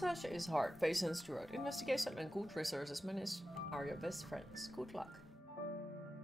Visage is hard, patience throughout. Investigation and good resources managed are your best friends. Good luck.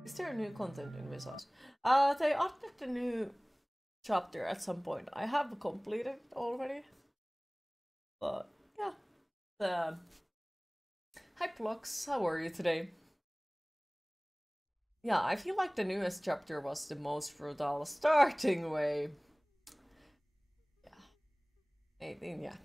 Is there new content in Visage? Uh, they added the new chapter at some point. I have completed it already. But yeah. The Hi Blocks, how are you today? Yeah, I feel like the newest chapter was the most brutal starting way. Yeah. I think, yeah.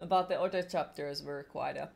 But the other chapters were quite a...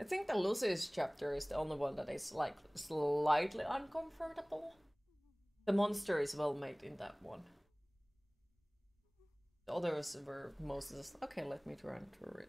I think the Lucy's chapter is the only one that is like slightly uncomfortable. The monster is well made in that one. The others were mostly just, okay, let me run through it.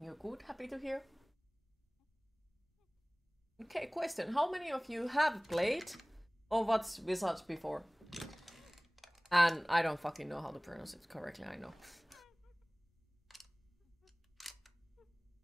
You're good? Happy to hear? Okay, question. How many of you have played or what's Visage before? And I don't fucking know how to pronounce it correctly, I know.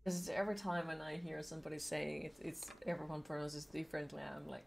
Because every time when I hear somebody saying it, it's everyone pronounces differently, I'm like,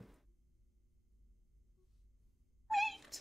wait.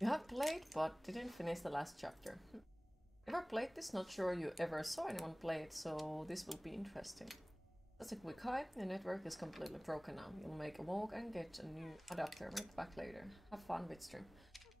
You have played, but didn't finish the last chapter. Never played this, not sure you ever saw anyone play it, so this will be interesting. That's a quick hi, the network is completely broken now. You'll make a walk and get a new adapter, back later. Have fun with stream.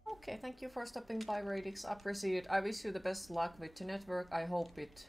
Okay, thank you for stopping by Radix, I appreciate it. I wish you the best luck with the network, I hope it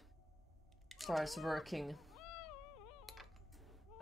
starts working.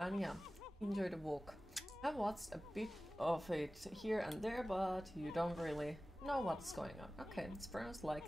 And yeah, enjoy the walk. I've watched a bit of it here and there, but you don't really know what's going on. Okay, it's pronounced like...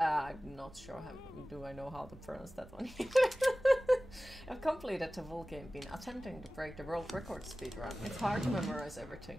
Uh, I'm not sure how do I know how to pronounce that one I've completed the full game, been attempting to break the world record speedrun. It's hard to memorize everything.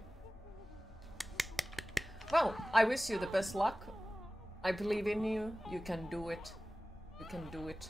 Well, I wish you the best luck. I believe in you. You can do it. You can do it.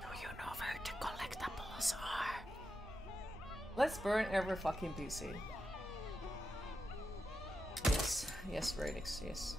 Do you know where the collectibles are? Let's burn every fucking PC. Yes, yes, Radix, yes.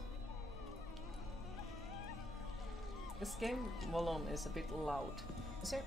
This game volume is a bit loud. Is it?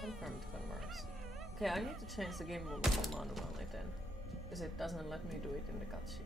Confirmed converse. Okay, I need to change the game volume manually then. Because it doesn't let me do it in the cutscene.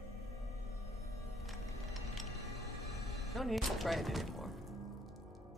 No need to try it anymore.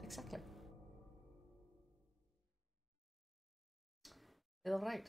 Exactly. Alright.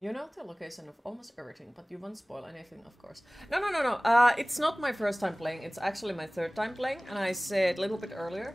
You know the location of almost everything, but you won't spoil anything, of course. No, no, no, no. Uh, it's not my first time playing. It's actually my third time playing. And I said a little bit earlier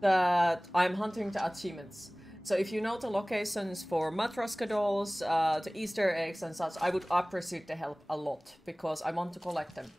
that I'm hunting the achievements. So if you know the locations for Matroska dolls, uh, the Easter eggs and such, I would appreciate the help a lot because I want to collect them.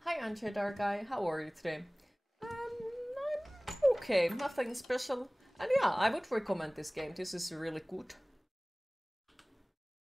Hi Anje Dark Guy, how are you today? Um, I'm okay, nothing special. And yeah, I would recommend this game. This is really good.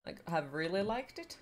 Like, have really liked it.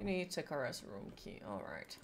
You need Takara's room key. Alright.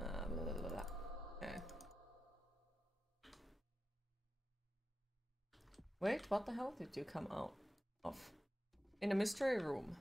Uh. Okay. Wait, what the hell did you come out of? In a mystery room.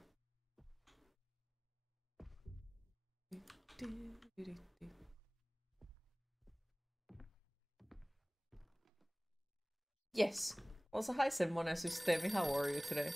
Yes. Also, hi Semmonen Systeemi, how are you today?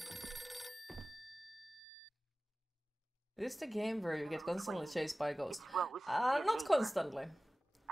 Is this the game where you get constantly chased by ghosts? Uh, not constantly.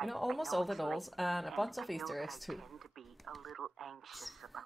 You know, almost all the dolls and a bunch of Easter eggs too.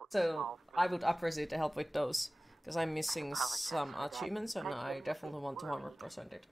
So, I would appreciate the help with those. Because I'm missing some achievements and I definitely want to 100% it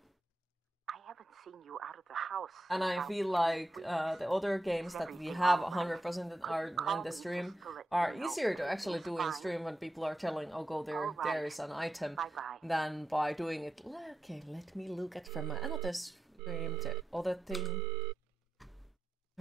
you out of the house. And I feel like uh, the other games that we have 100% are in the stream are easier to actually do in stream when people are telling, oh, go there, there is an item, than by doing it. Okay, let me look at from another stream, the other thing.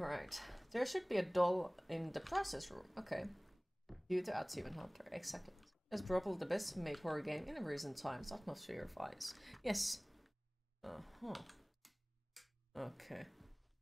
Alright, there should be a doll in the process room. Okay. Due to Achievement Hunter, exactly. It's probably the best made horror game in recent times, Atmosphere Files. Yes. Uh-huh. Okay.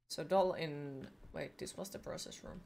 So doll in... Wait, this was the process room.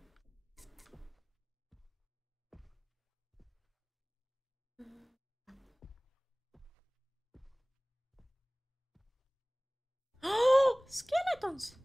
Oh, Skeletons!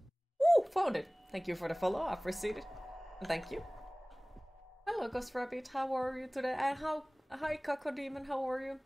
Ooh, found it! Thank you for the follow, I've received it. Thank you. Hello, Ghost Rabbit, how are you today? And how... Hi, Kako Demon, how are you?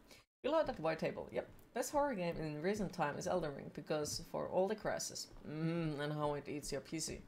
Below that white table, yep. Best horror game in recent time is Elden Ring because for all the crashes. Mm, and how it eats your PC.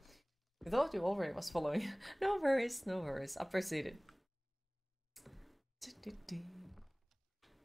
I thought you already was following. no worries, no worries. Appreciated.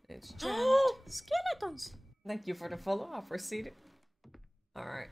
It's Oh, skeletons! Thank you for the follow. Appreciated. Alright.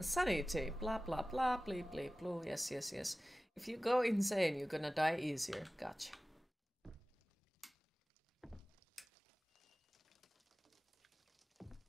Sanity. Blah blah blah. Bleep bleep blue. Yes, yes, yes. If you go insane, you're gonna die easier. Gotcha.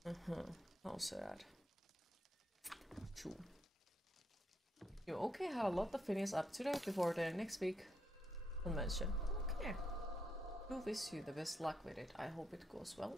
Uh-huh. How sad. True. You okay? Have a lot to finish up today before the next week convention. Okay. Do wish you the best luck with it. I hope it goes well.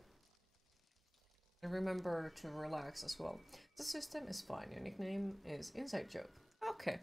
And remember to relax as well. The system is fine. Your nickname is Inside Joke. Okay.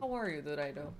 How are you today though?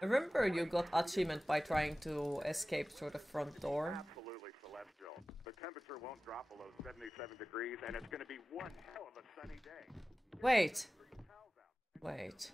Remember you got achievement by trying to escape through the front door. Temperature won't drop below 77 degrees, and it's going to be one hell of a sunny day. Wait. Wait.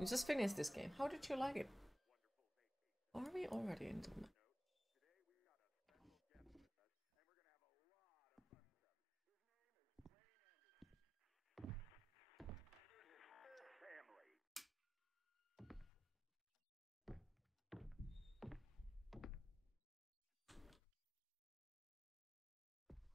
You just finished this game. How did you like it? Are we already in the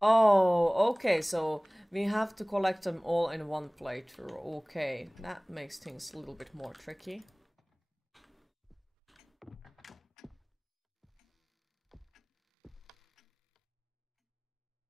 Oh, okay, so we have to collect them all in one playthrough. Okay, that makes things a little bit more tricky.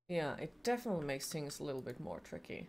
Yeah, it definitely makes things a little bit more tricky.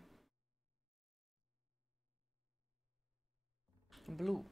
Blue.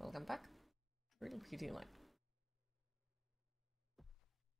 Welcome back. Real PD line.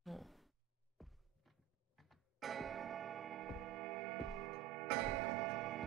Hmm.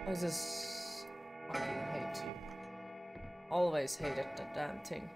I just fucking hate you. Always hated that damn thing.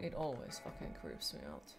It always fucking creeps me out.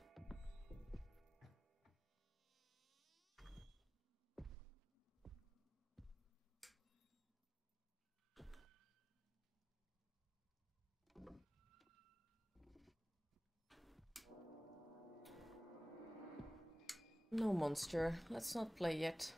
No monster. Let's not play yet.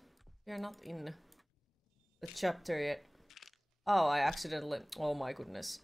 We are not in the chapter yet. Oh, I accidentally... Oh my goodness.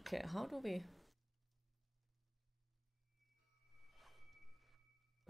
Okay, how do we...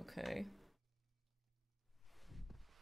Okay.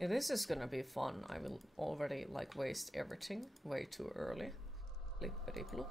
Yeah, this is gonna be fun. I will already, like, waste everything way too early. Bloop.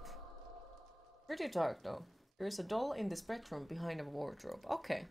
Pretty dark, though. There is a doll in this bedroom behind a wardrobe. Okay.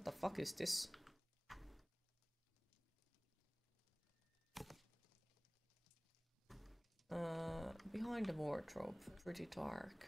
What the fuck is this? Uh, behind the wardrobe, pretty dark.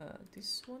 Uh, this one?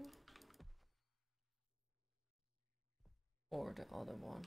Or the other one?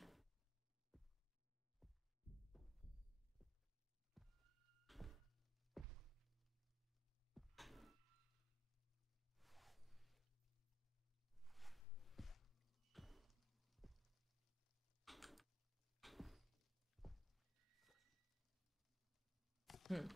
Hmm.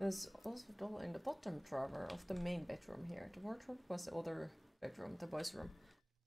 There's also a doll in the bottom drawer of the main bedroom here. The wardrobe was the other bedroom, the boys' room.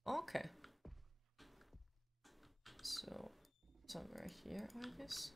Okay. So, somewhere here, I guess.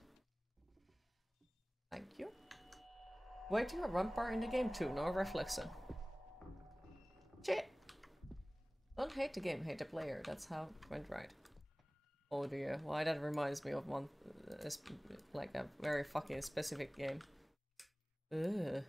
Thank you. Waiting a ramp bar in the game too, no reflexon. Shit! Don't hate the game, hate the player. That's how it went right. Oh dear, why that reminds me of one, uh, like a very fucking specific game. Ugh.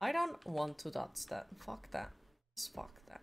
I don't want to touch that. Fuck that. Just fuck that.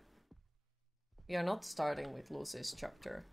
We are not starting with Lucy's chapter.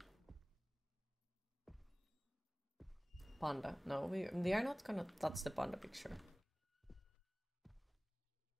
Panda. No, we, we are not gonna touch the panda picture.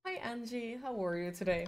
Hi Angie, how are you today?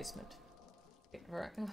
Basement. Okay.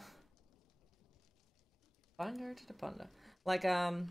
Ponder to the panda. Like, um...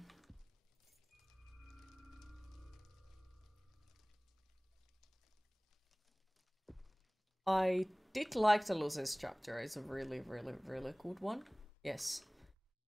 I did like the Lucy's chapter. It's a really, really, really good one. Yes.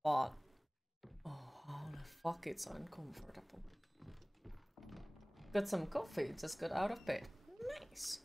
But... Oh, the fuck it's uncomfortable. Got some coffee, just got out of bed. Nice.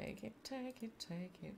Take it, take it, take it.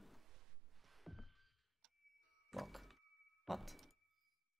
Look. What?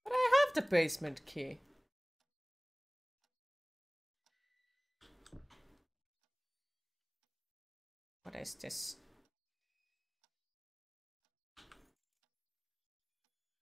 But I have the basement key. What is this?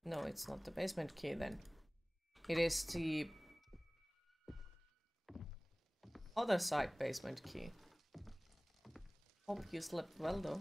No, it's not the basement key then. It is the other side basement key. Hope you slept well though.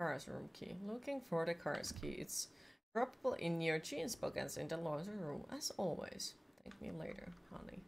Kara's room key. Looking for the Kara's key. It's droppable in your jeans pockets in the laundry room, as always. Thank me later, honey.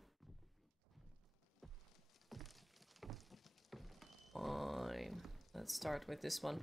Fine. Let's start with this one.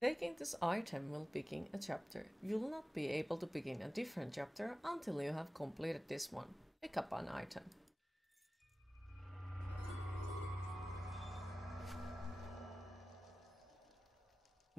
Taking this item will begin a chapter. You will not be able to begin a different chapter until you have completed this one. Pick up an item.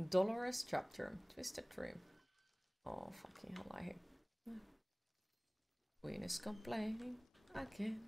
Dolores chapter. Twisted dream. Oh, fucking hell, I hate. Queen is complaining again.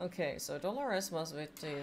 Okay, so Dolores was with the...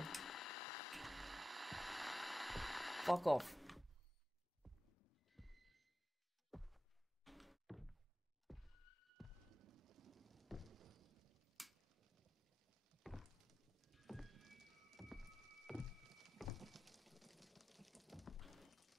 Fuck off.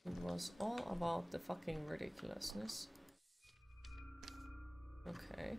It was the fucking ridiculousness. Okay.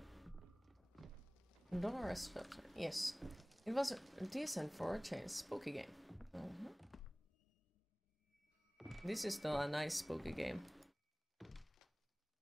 Dolores chapter. Yes. It was decent for a change. Spooky game. Mhm. This is still a nice spooky game.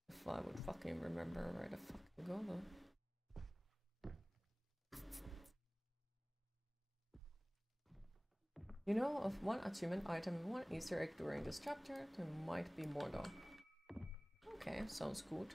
If I would fucking remember where the fuck to go though. You know of one achievement item and one easter egg during this chapter, there might be more though. Okay, sounds good.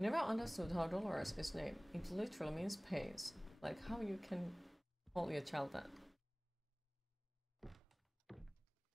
Never understood how Dolores is named. It literally means pains. Like how you can call your child that.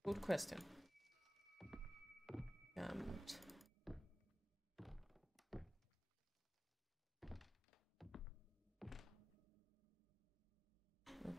Good question. Um, and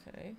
okay.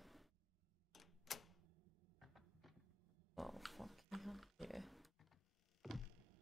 Oh fucking hell. Yeah. Ta- up, up, up.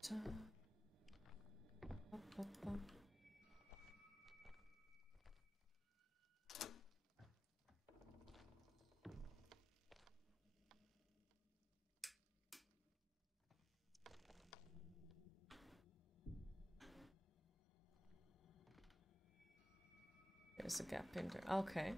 There's a gap in there. Okay.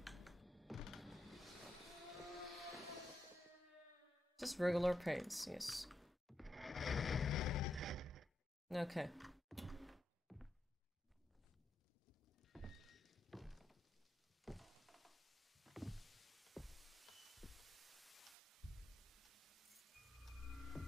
Just regular paints, yes. Okay.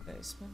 Basement.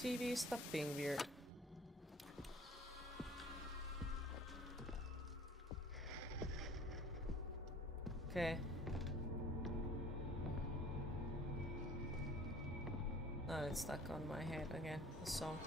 TV, stop being weird. Okay. It's stuck on my head again. The song.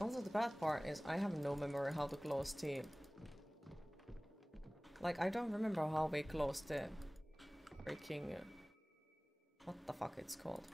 Also, the bad part is I have no memory how to close the... Like, I don't remember how we closed the freaking... What the fuck it's called.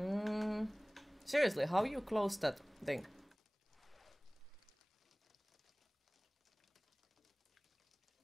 Mm, seriously, how you close that thing?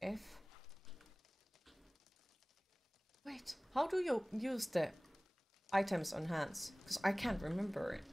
F. Wait, how do you use the items on hands? Because I can't remember it.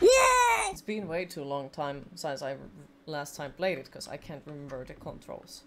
Yeah! It's been way too long time since I last time played it because I can't remember the controls.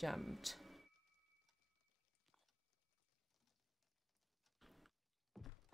Jammed.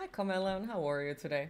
Hi Camelon, how are you today?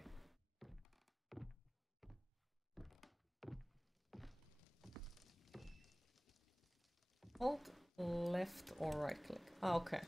Hold left or right click. Ah, okay.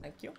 Thank you.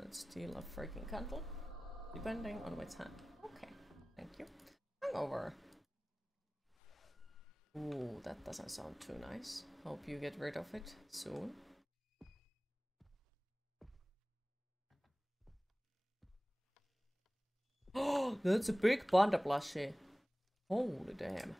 Let's steal a freaking candle. Depending on which hand. Okay, thank you. Hangover. Ooh, that doesn't sound too nice. Hope you get rid of it soon. Oh, that's a big panda plushie. Holy damn.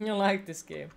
You like this game?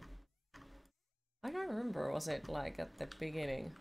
I don't remember, was it like at the beginning?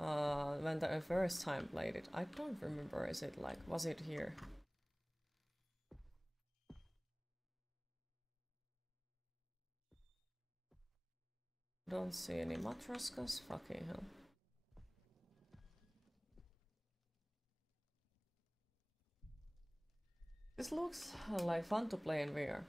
Uh, when the first time played it. I don't remember, is it like, was it here? Don't see any matroskas, fucking hell. This looks uh, like fun to play in VR.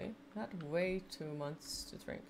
Be. Had way too much to drink.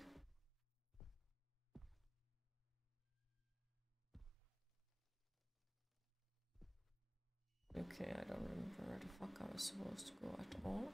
Okay, I don't remember where the fuck I was supposed to go at all.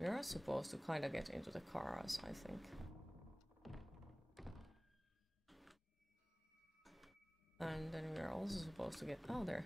We are supposed to kind of get into the cars, I think. And then we are also supposed to get out there.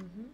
Mm-hmm.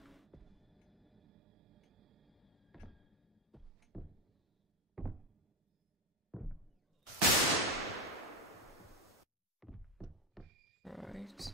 Right.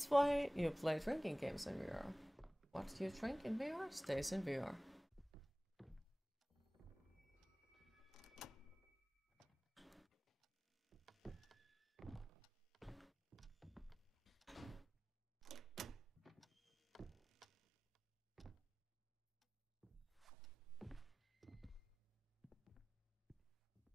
That's why you play drinking games in VR. What do you drink in VR stays in VR.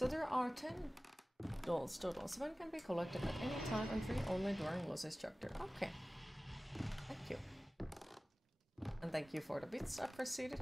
So there are 10 dolls total. Seven can be collected at any time and three only during Lucy's chapter. Okay. Thank you. And thank you for the bits I proceeded.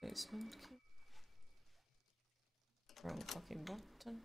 Basement key. Wrong fucking button.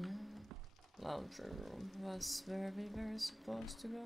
Mm. Laundry room was where we were supposed to go.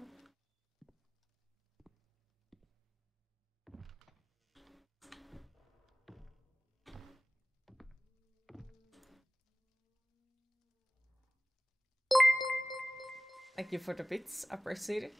Thank you for the bits, appreciate it.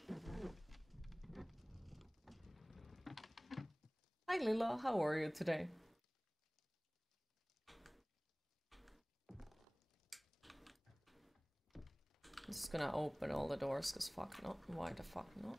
Hi Lila, how are you today? Just gonna open all the doors, cause fuck not. Why the fuck not?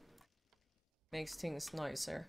Makes things nicer.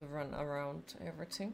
To run around everything.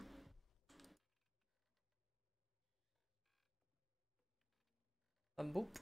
And boop.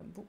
And boop.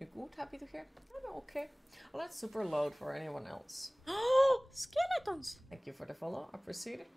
You good? Happy to hear? I'm okay. Well, that's super loud for anyone else. Oh, skeletons! Thank you for the follow. Appreciate it.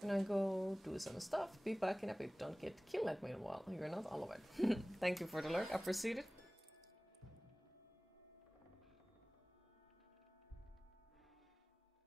Gonna go do some stuff. Be back in a bit. Don't get killed meanwhile. You're not all of it. Thank you for the lurk. Appreciate it.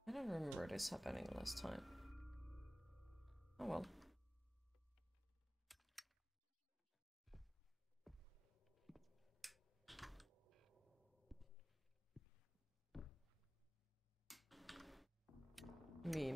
I don't remember this happening last time. Oh well.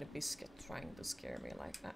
Biscuit trying to scare me like that.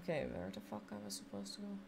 Okay, where the fuck I was supposed to go?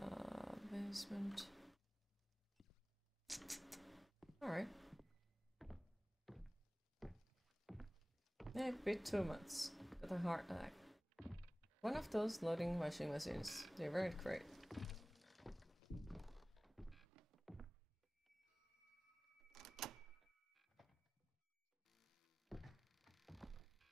Uh, basement. Alright. Yeah, a bit too much. Got a heart attack. One of those loading washing machines. They weren't great.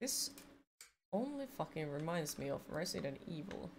This fucking reminds me of Resident Evil.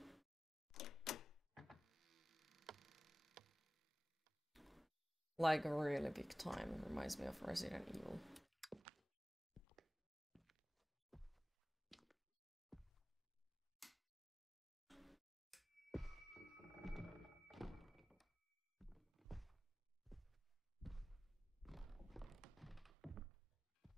Like a really big time. It reminds me of Resident Evil.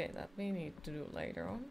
Okay, that we need to do later on.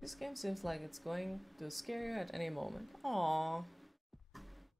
This game seems like it's going to scare you at any moment. Aww.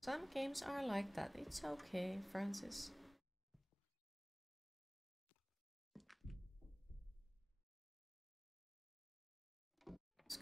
Some games are like that. It's okay, Francis.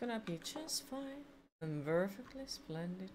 Gonna be just fine and perfectly splendid.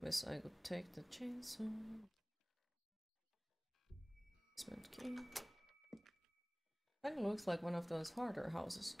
Wish I could take the chainsaw. Basement key. Looks like one of those harder houses.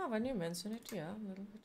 Oh, when you mention it, yeah, a little bit.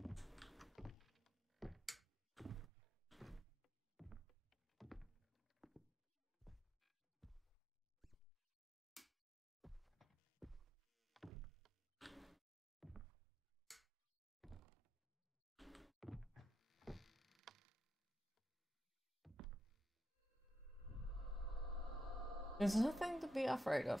There's nothing to be afraid of.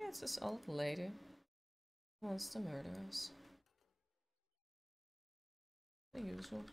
Yeah, it's this old lady wants to murder us. The usual.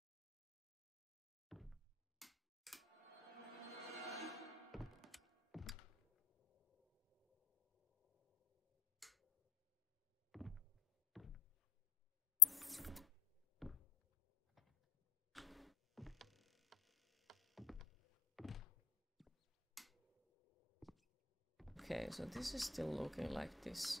Okay, so this is still looking like this.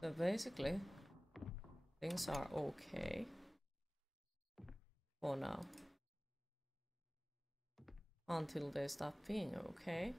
So basically, things are okay for now. Until they stop being okay.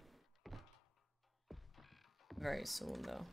Very soon though.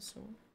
Very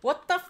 What the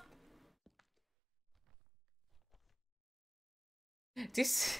This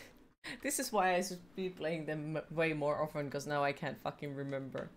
this is why I should be playing them way more often because now I can't fucking remember.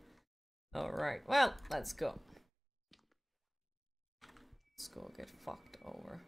All right. Well, let's go. Let's go get fucked over.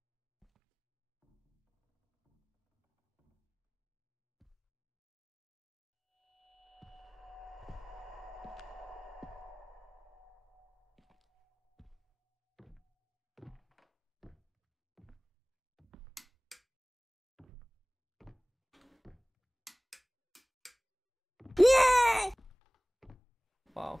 Wow.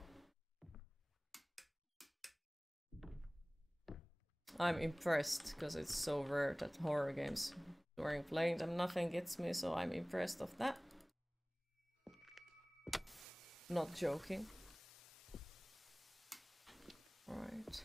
I'm impressed because it's so rare that horror games during playing them nothing gets me, so I'm impressed of that. Not joking. Alright.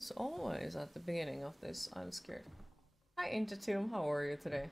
It's always at the beginning of this, I'm scared. Hi Intertomb, how are you today?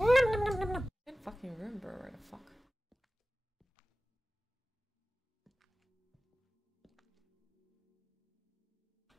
I can't fucking remember where the fuck.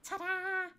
Ta-da!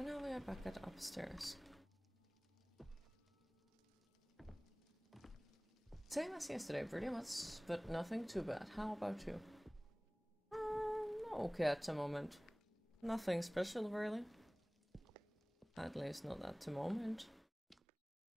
And now we are back at upstairs. Same as yesterday, pretty much, but nothing too bad. How about you? Um, okay at the moment. Nothing special, really. At least not at the moment.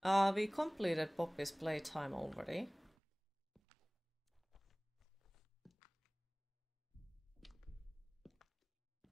Uh, we completed Poppy's playtime already.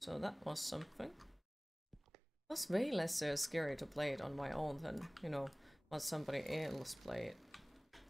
So that was something. Was way less uh, scary to play it on my own than, you know, what somebody else play it.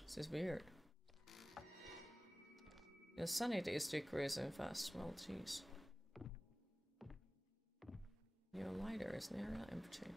This is weird. Your sanity is decreasing fast. Well, jeez. Your lighter is nearly empty.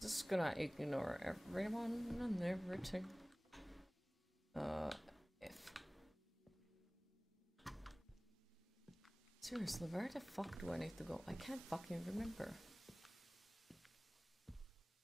Just gonna ignore everyone and everything. Uh, if. Seriously, where the fuck do I need to go? I can't fucking remember.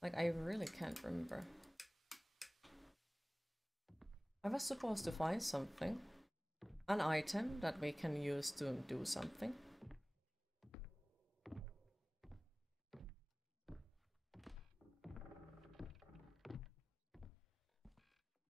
Like, I really can't remember. I was supposed to find something. An item that we can use to do something.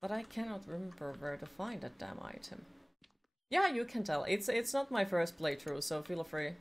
But I cannot remember where to find that damn item. Yeah, you can tell. It's it's not my first playthrough, so feel free.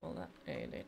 Well, that ain't it.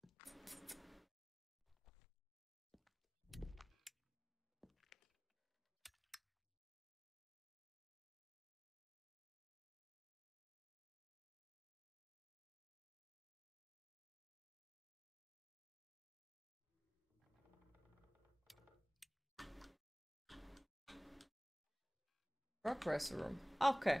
Rest room. Okay.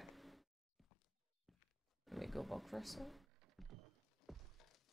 Let me go back rest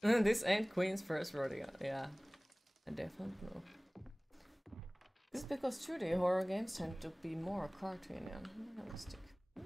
room. this ain't Queen's first rodeo. Yeah, I definitely know. This is because 2D horror games tend to be more cartoony and realistic. Hmm.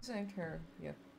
This ain't her. Yep. Mhm.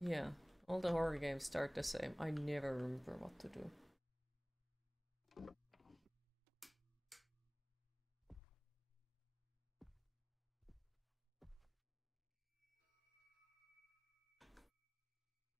Yeah, all the horror games start the same. I never remember what to do.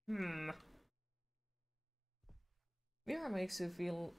Hmm. VR makes you feel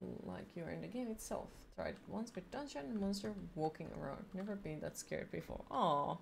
like you're in the game itself. Tried it once with dungeon and monster walking around. Never been that scared before. Aww.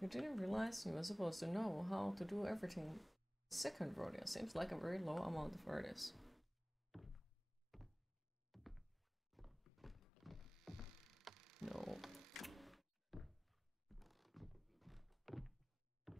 You didn't realize you were supposed to know how to do everything. Second rodeo seems like a very low amount of artists. No.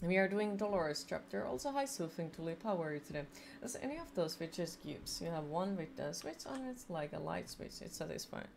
We are doing Dolores chapter, also high soothing to leap power today. As any of those switches gives, you have one with the switch on it's like a light switch, it's satisfying.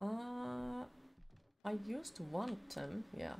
Ah, uh, I used to want them, yeah.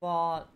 But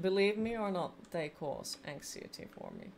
believe me or not, they cause anxiety for me.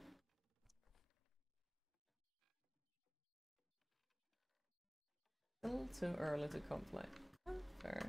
A little too early to complain. Oh, Fair.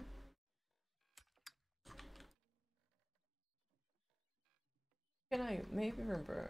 Can I maybe remember?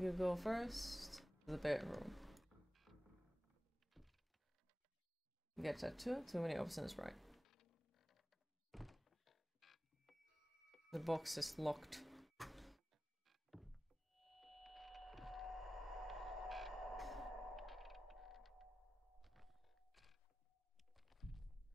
You go first to the bedroom. Get that too? Too many options, right? The box is locked.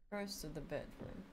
First to the bedroom.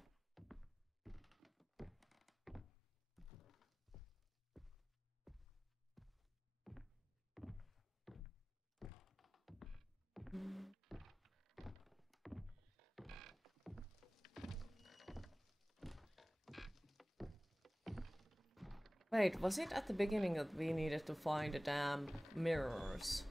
Wait, was it at the beginning that we needed to find the damn mirrors?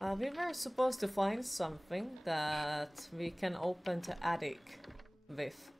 Uh, we were supposed to find something that we can open the attic with.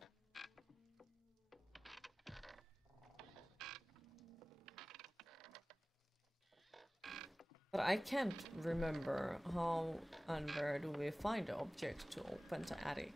But I can't remember how and where do we find the object to open the attic.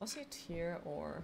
Was it here or...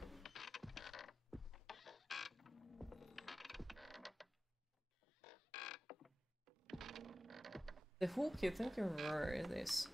The hook, you think where it is?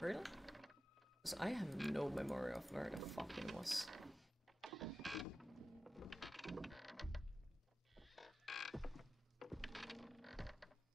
Really? Because I have no memory of where the fuck it was.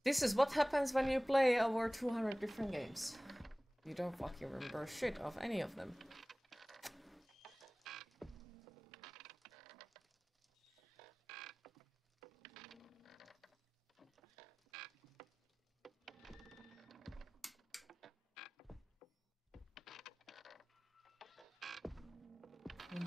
This is what happens when you play over 200 different games. You don't fucking remember shit of any of them.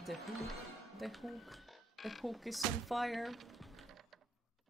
The hook, the hook, the hook is on fire.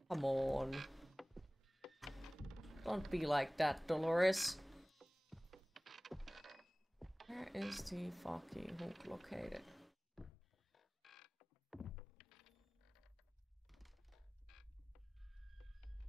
Come on. Don't be like that, Dolores. Where is the fucking hook located?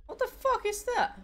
What the fuck is that?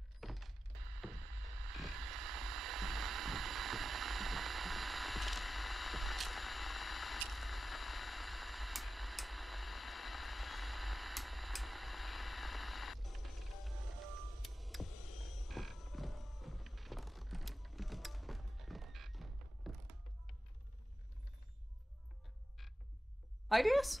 Ideas?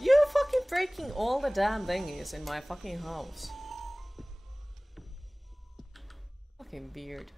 You fucking breaking all the damn thingies in my fucking house. Fucking beard.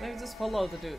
Maybe just follow the dude.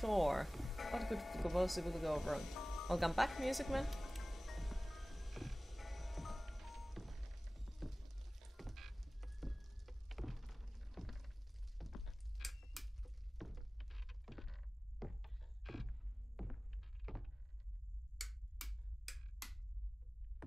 Sure. What could possibly go wrong? Welcome back, Music Man.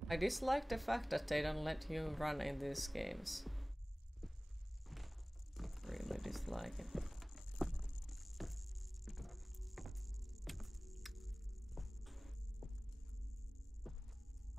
I dislike the fact that they don't let you run in these games. Really dislike it.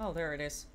Oh, there it is.